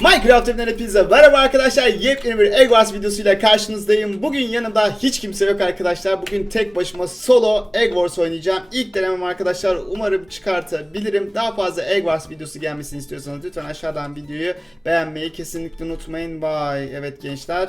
Minecraft evinden hepinize merhaba arkadaşlar. Yepyeni bir Egg Wars videosuyla karşınızdayım. Bugün yanımda hiç kimse yok arkadaşlar. Bugün tek başıma solo Egg Wars oynayacağım. İlk denemem arkadaşlar. Umarım çıkartabilirim. Daha fazla Egg Wars videosu gelmesini istiyorsanız lütfen aşağıdan videoyu beğenmeyi kesinlikle unutmayın. Vay evet gençler.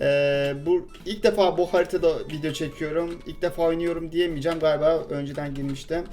Ee, bu ilk defa bu haritada video çekiyorum. İlk defa oynuyorum diyemeyeceğim galiba önceden girmiştim.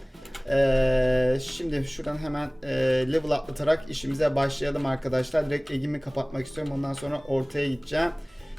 Ee, şimdi şuradan hemen e, level atlatarak işimize başlayalım arkadaşlar. Direkt egimi kapatmak istiyorum. Ondan sonra ortaya gideceğim.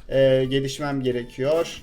Ee, gelişmem gerekiyor.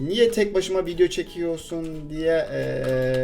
Niye tek başıma video çekiyorsun diye e,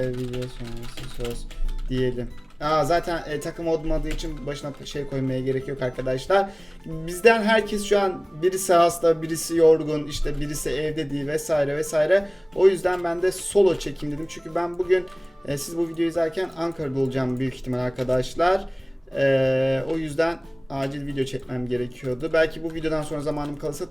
video sonrası söz diyelim. Aa, zaten e, takım olmadığı için başına şey koymaya gerek yok arkadaşlar. Bizden herkes şu an birisi hasta, birisi yorgun, işte birisi evde değil vesaire vesaire. O yüzden ben de solo çekeyim dedim. Çünkü ben bugün e, siz bu videoyu izlerken Ankara'da olacağım büyük ihtimal arkadaşlar. E, o yüzden acil video çekmem gerekiyordu. Belki bu videodan sonra zamanım kalırsa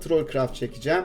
Trollcraft çekeceğim.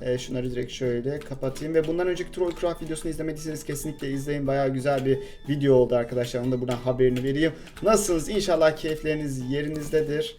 E, şunları direkt şöyle kapatayım ve bundan önceki Trollcraft videosunu izlemediyseniz kesinlikle izleyin. Bayağı güzel bir video oldu arkadaşlar. Onu da buradan haberini vereyim. Nasılsınız? İnşallah keyifleriniz yerinizdedir.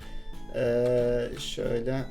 E, şöyle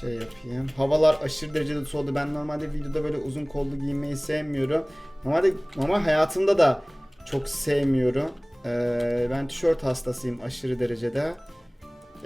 şey yapayım. Havalar aşırı derecede soğudu. Ben normalde videoda böyle uzun kollu giyinmeyi sevmiyorum. Normalde normal hayatımda da çok sevmiyorum. E, ben tişört hastasıyım aşırı derecede.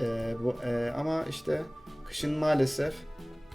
E, bu, e, ama işte kışın maalesef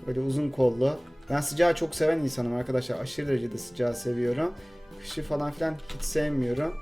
Böyle uzun kollu. Ben sıcağı çok seven insanım arkadaşlar. Aşırı derecede sıcağı seviyorum. Kışı falan filan hiç sevmiyorum.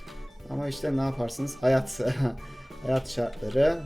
Ama işte ne yaparsınız? Hayat hayat şartları.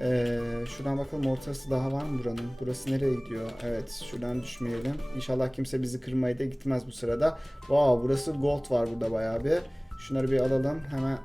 Ee, şuradan bakalım ortası daha var mı buranın? Burası nereye gidiyor? Evet şuradan düşmeyelim. İnşallah kimse bizi kırmaya da gitmez bu sırada. Wow burası gold var burada bayağı bir. Şunları bir alalım. Hemen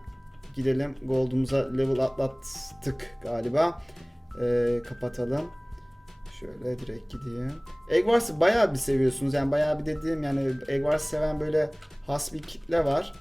gidelim. Gold'umuza level atlattık galiba. Ee, kapatalım. Şöyle direkt gideyim. Egg Wars'ı bayağı bir seviyorsunuz. Yani bayağı bir dediğim yani Egg Wars seven böyle has bir kitle var.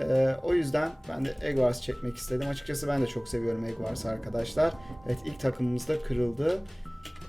Ee, o yüzden ben de Egg Wars çekmek istedim. Açıkçası ben de çok seviyorum Egg Wars'ı arkadaşlar. Evet ilk takımımız da kırıldı.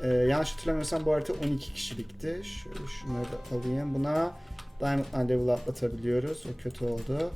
Ee, yanlış hatırlamıyorsam bu harita 12 kişilikti. Şöyle şunları da alayım. Buna Diamond'dan level atlatabiliyoruz. O kötü oldu.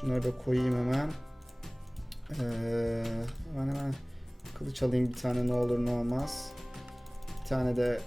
Şunları da koyayım hemen. Ee, hemen hemen kılıç alayım bir tane ne olur ne olmaz. Bir tane de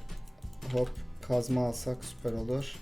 hop kazma alsak süper olur.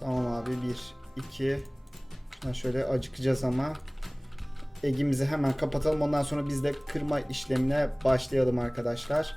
Tamam abi 1 2 Şuna şöyle acıkacağız ama egimizi hemen kapatalım. Ondan sonra biz de kırma işlemine başlayalım arkadaşlar.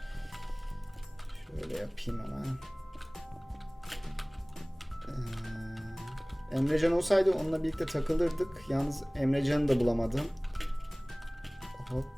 Şöyle yapayım hemen. Ee, Emrecan olsaydı onunla birlikte takılırdık. Yalnız Emrecan'ı da bulamadım. Hop.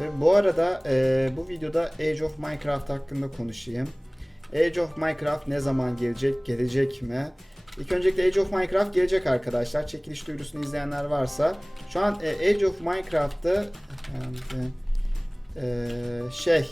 Ve bu arada e, bu videoda Age of Minecraft hakkında konuşayım. Age of Minecraft ne zaman gelecek? Gelecek mi? İlk öncelikle Age of Minecraft gelecek arkadaşlar. Çekiliş duyurusunu izleyenler varsa. Şu an e, Age of Minecraft'ta e, şey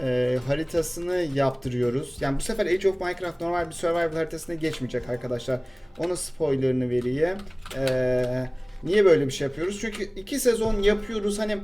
e, haritasını yaptırıyoruz. Yani bu sefer Age of Minecraft normal bir survival haritasına geçmeyecek arkadaşlar. Onun spoilerını vereyim. E, niye böyle bir şey yapıyoruz? Çünkü iki sezon yapıyoruz. Hani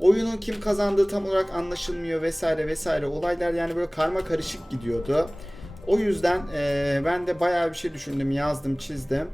oyunun kim kazandığı tam olarak anlaşılmıyor vesaire vesaire. Olaylar yani böyle karma karışık gidiyordu. O yüzden e, ben de bayağı bir şey düşündüm, yazdım, çizdim.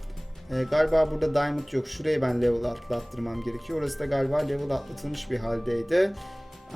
E, galiba burada diamond yok. Şurayı ben level atlattırmam gerekiyor. Orası da galiba level atlatılmış bir haldeydi.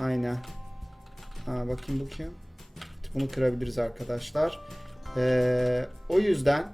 Aynen. Ha, bakayım kim? Bunu kırabiliriz arkadaşlar. E, o yüzden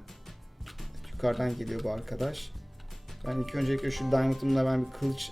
yukarıdan geliyor bu arkadaş. Ben ilk öncelikle şu diamond'ımla ben bir kılıç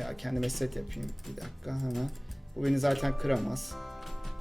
ya kendime set yapayım. Bir dakika hemen. Bu beni zaten kıramaz.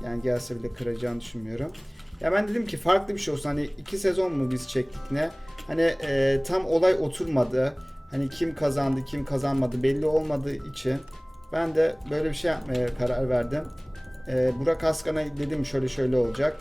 Yani gelse bile kıracağını düşünmüyorum. Ya ben dedim ki farklı bir şey olsun. Hani iki sezon mu biz çektik ne? Hani e, tam olay oturmadı. Hani kim kazandı kim kazanmadı belli olmadığı için ben de böyle bir şey yapmaya karar verdim. E, Burak Askan'a dedim şöyle şöyle olacak.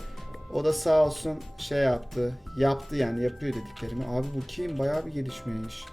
O da sağ olsun şey yaptı. Yaptı yani yapıyor dediklerimi. Abi bu kim? Bayağı bir gelişmiş.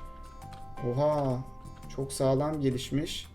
Oha. Çok sağlam gelişmiş.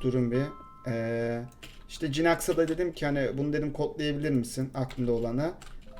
Durun bir. Ee, işte Jinax'a da dedim ki hani bunu dedim kodlayabilir misin aklında olanı.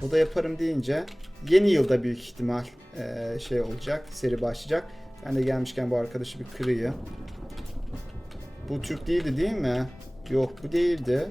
O da yaparım deyince yeni yılda büyük ihtimal ee, şey olacak, seri başlayacak. Ben de gelmişken bu arkadaşı bir kırayım. Bu Türk değildi değil mi? Yok bu değildi.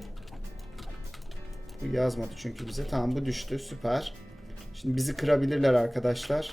Bu yazmadı çünkü bize. Tamam bu düştü süper. Şimdi bizi kırabilirler arkadaşlar.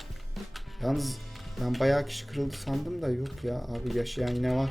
Yalnız ben bayağı kişi kırıldı sandım da yok ya abi yaşayan yine var.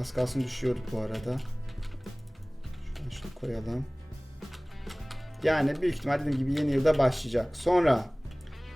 Az kalsın düşüyorduk bu arada. Şunu, şunu koyalım. Yani büyük ihtimal dediğim gibi yeni yılda başlayacak. Sonra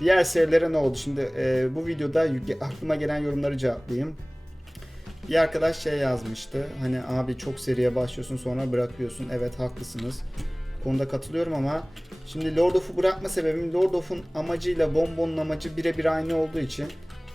diğer serilere ne oldu? Şimdi e, bu videoda aklıma gelen yorumları cevaplayayım. Bir arkadaş şey yazmıştı. Hani abi çok seriye başlıyorsun sonra bırakıyorsun. Evet haklısınız. Konuda katılıyorum ama şimdi Lord of'u bırakma sebebim Lord of'un amacıyla Bonbon'un amacı birebir aynı olduğu için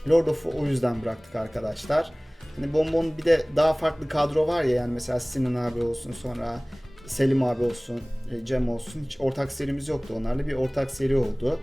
Lord of'u o yüzden bıraktık arkadaşlar. Hani Bonbon bir de daha farklı kadro var ya yani mesela Sinan abi olsun sonra Selim abi olsun, e, Cem olsun. Hiç ortak serimiz yoktu onlarla. Bir ortak seri oldu.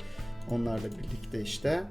Onlarla birlikte işte.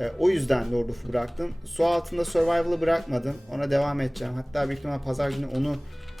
E, o yüzden Lord of'u bıraktım. Su altında Survival'ı bırakmadım. Ona devam edeceğim. Hatta büyük ihtimal pazar günü onu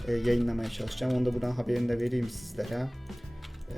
e, yayınlamaya çalışacağım. Onu da buradan haberini de vereyim sizlere.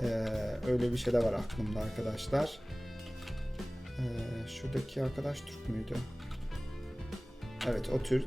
E, öyle bir şey de var aklımda arkadaşlar. E, şuradaki arkadaş Türk müydü? Evet o Türk.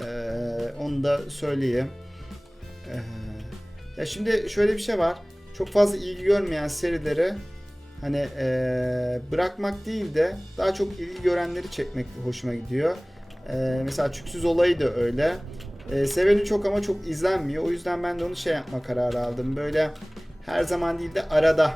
E, onu da söyleyeyim. Ee, ya şimdi şöyle bir şey var. Çok fazla ilgi görmeyen serileri hani ee, bırakmak değil de daha çok ilgi görenleri çekmek hoşuma gidiyor. Ee, mesela Çüksüz olayı da öyle. Ee, seveni çok ama çok izlenmiyor. O yüzden ben de onu şey yapma kararı aldım. Böyle her zaman değil de arada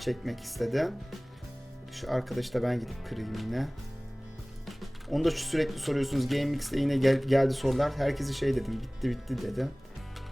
çekmek istedim. Şu arkadaşı da ben gidip kırayım yine. Onu da şu sürekli soruyorsunuz. GameX'te yine gel- geldi sorular. Herkese şey dedim. Bitti bitti dedim.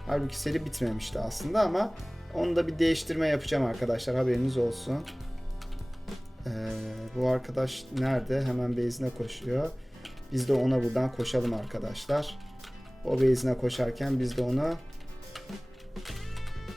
Halbuki seri bitmemişti aslında ama onu da bir değiştirme yapacağım arkadaşlar haberiniz olsun. Ee, bu arkadaş nerede? Hemen base'ine koşuyor. Biz de ona buradan koşalım arkadaşlar. O base'ine koşarken biz de onu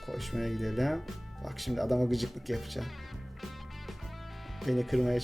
koşmaya gidelim. Bak şimdi adama gıcıklık yapacağım. Beni kırmaya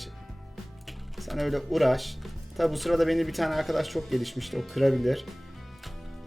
Sen öyle uğraş. Tabi bu sırada beni bir tane arkadaş çok gelişmişti. O kırabilir.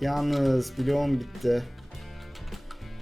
Yalnız bloğum bitti.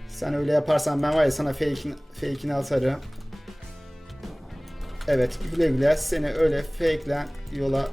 Sen öyle yaparsan ben var ya sana fake'ini, fake'ini atarım. Evet güle güle seni öyle fake'len yola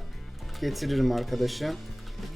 getiririm arkadaşım.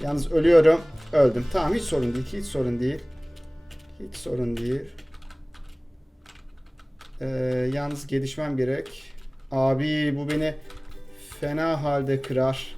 Yalnız ölüyorum. Öldüm. Tamam hiç sorun değil. Hiç sorun değil. Hiç sorun değil. Ee, yalnız gelişmem gerek. Abi bu beni fena halde kırar.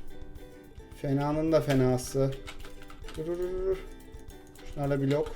Fenanın da fenası. Dur dur. Şunlarla blok.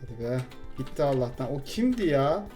Hadi be. Gitti Allah'tan. O kimdi ya?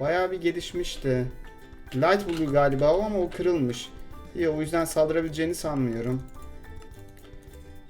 Bayağı bir gelişmişti. Light Blue galiba ama o kırılmış. İyi o yüzden saldırabileceğini sanmıyorum.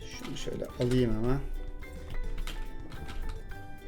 Şunu şöyle alayım hemen.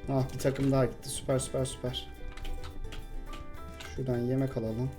Ah bir takım daha gitti. Süper süper süper. Şuradan yemek alalım.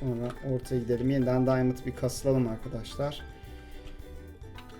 Sonra ortaya gidelim. Yeniden Diamond bir kasılalım arkadaşlar.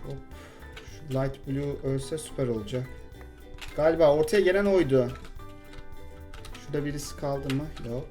Hop. Şu Light Blue ölse süper olacak. Galiba ortaya gelen oydu. Şurada birisi kaldı mı? Yok.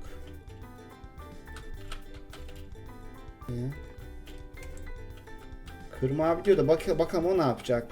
Kırma abi diyor da bak bakalım o ne yapacak.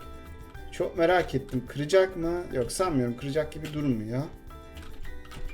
Çok merak ettim. Kıracak mı? Yok sanmıyorum. Kıracak gibi durmuyor.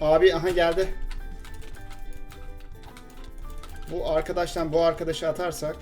Abi aha geldi. Bu arkadaştan bu arkadaşı atarsak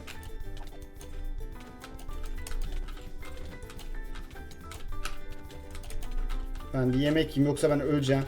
Ben bir yemek yiyeyim yoksa ben öleceğim.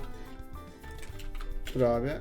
Dur abi.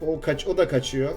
O kaç o da kaçıyor.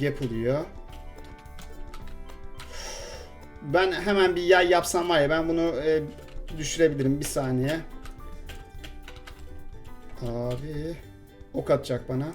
Gapılıyor. Ben hemen bir yay yapsam var ya ben bunu e, düşürebilirim bir saniye. Abi ok atacak bana.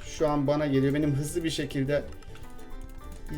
Şu an bana geliyor. Benim hızlı bir şekilde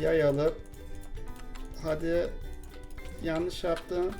yay alıp hadi yanlış yaptım.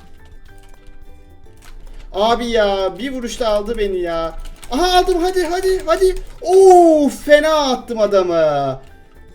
Abi ya bir vuruşta aldı beni ya. Aha aldım hadi hadi hadi. Oo fena attım adamı.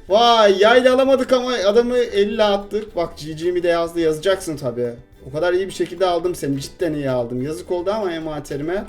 Vay yayla alamadık ama adamı 50 attık. Bak GG'mi de yazdı yazacaksın tabi. O kadar iyi bir şekilde aldım seni. Cidden iyi aldım. Yazık oldu ama envanterime.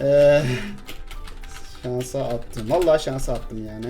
Ee, şansa attım. Vallahi şansa attım yani.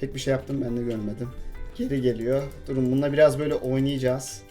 Pek bir şey yaptım ben de görmedim. Geri geliyor. Durun bununla biraz böyle oynayacağız.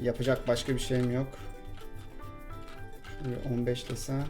Yapacak başka bir şeyim yok. Şöyle 15 desem.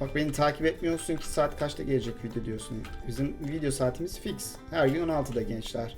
Bak beni takip etmiyorsun ki saat kaçta gelecek video diyorsun. Bizim video saatimiz fix. Her gün 16'da gençler.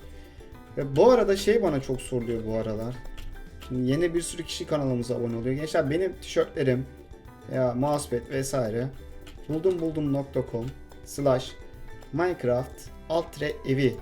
Ve bu arada şey bana çok soruluyor bu aralar. Şimdi yeni bir sürü kişi kanalımıza abone oluyor. Gençler benim tişörtlerim ya mousepad vesaire buldum buldum.com slash minecraft alt evi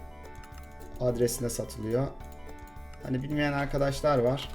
adresinde satılıyor. Hani bilmeyen arkadaşlar var.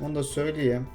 Onu da söyleyeyim.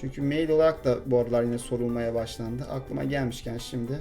Çünkü mail olarak da bu aralar yine sorulmaya başlandı. Aklıma gelmişken şimdi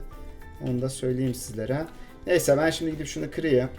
onu da söyleyeyim sizlere. Neyse ben şimdi gidip şunu kırayım.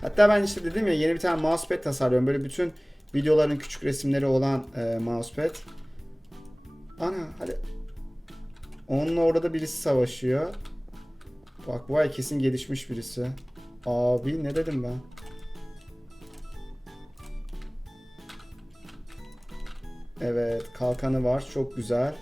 Hatta ben işte dedim ya yeni bir tane mousepad tasarlıyorum. Böyle bütün videoların küçük resimleri olan e, mousepad. Ana hadi. Onunla orada birisi savaşıyor. Bak vay kesin gelişmiş birisi. Abi ne dedim ben? Evet kalkanı var çok güzel.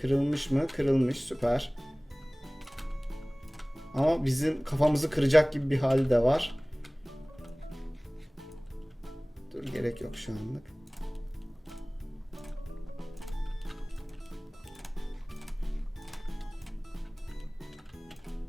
Kırılmış mı? Kırılmış süper. Ama bizim kafamızı kıracak gibi bir hali de var. Dur gerek yok şu anlık.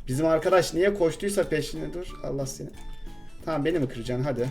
Bizim arkadaş niye koştuysa peşine dur. Allah seni. Tamam beni mi kıracaksın hadi.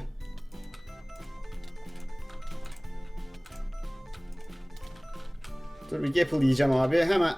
Bir Gapple yiyeceğim abi. Hemen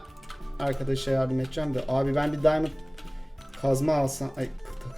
arkadaşa yardım edeceğim de. Abi ben bir diamond kazma alsam. Ay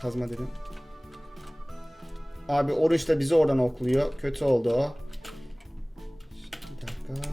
kazma dedim. Abi oruç da bizi oradan okluyor. Kötü oldu o. Bir dakika.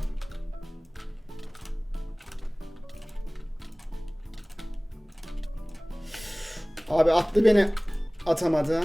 Abi attı beni. Atamadı.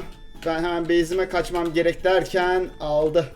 Ben hemen base'ime kaçmam gerek derken aldı.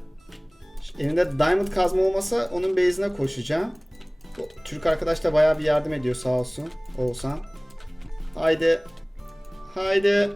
Elinde diamond kazma olmasa onun base'ine koşacağım. Türk arkadaş da bayağı bir yardım ediyor sağ olsun. Oğuzhan. Haydi. Haydi.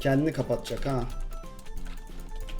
Kendini kapatacak ha.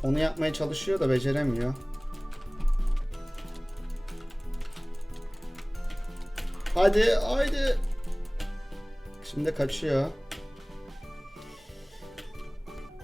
Onu yapmaya çalışıyor da beceremiyor. Hadi haydi. Şimdi kaçıyor.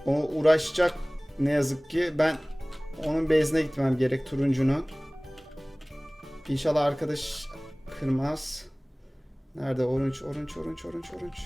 O uğraşacak ne yazık ki. Ben onun base'ine gitmem gerek turuncunun. İnşallah arkadaş kırmaz. Nerede? Orange, orange, orange, orange, orange.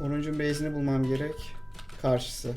Orange'un base'ini bulmam gerek. Karşısı.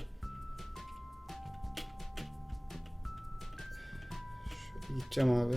Şöyle gideceğim abi.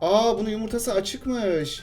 Aa bunun yumurtası açıkmış.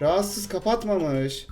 Rahatsız kapatmamış.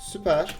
Süper.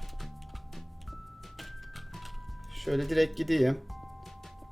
Şöyle direkt gideyim.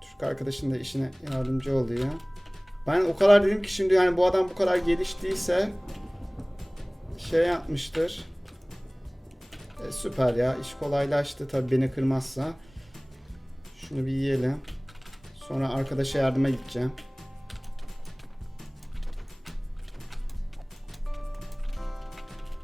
Türk arkadaşın da işine yardımcı oluyor. Ben o kadar dedim ki şimdi yani bu adam bu kadar geliştiyse şey yapmıştır. E, süper ya. iş kolaylaştı tabii beni kırmazsa. Şunu bir yiyelim. Sonra arkadaşa yardıma gideceğim.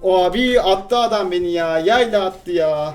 O abi attı adam beni ya. Yayla attı ya.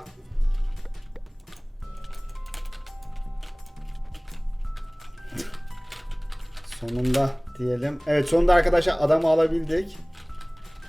Sonunda diyelim. Evet sonunda arkadaşlar adamı alabildik.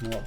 Oh.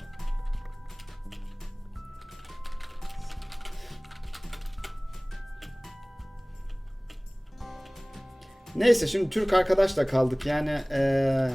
Neyse şimdi Türk arkadaşla kaldık. Yani eee,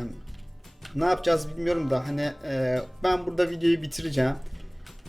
ne yapacağız bilmiyorum da hani eee, ben burada videoyu bitireceğim.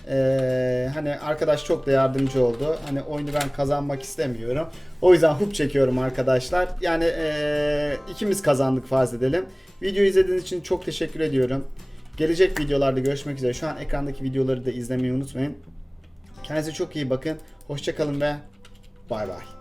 Eee, hani arkadaş çok da yardımcı oldu. Hani oyunu ben kazanmak istemiyorum. O yüzden hub çekiyorum arkadaşlar. Yani eee, ikimiz kazandık farz edelim. Videoyu izlediğiniz için çok teşekkür ediyorum. Gelecek videolarda görüşmek üzere. Şu an ekrandaki videoları da izlemeyi unutmayın. Kendinize çok iyi bakın. Hoşçakalın ve bay bay.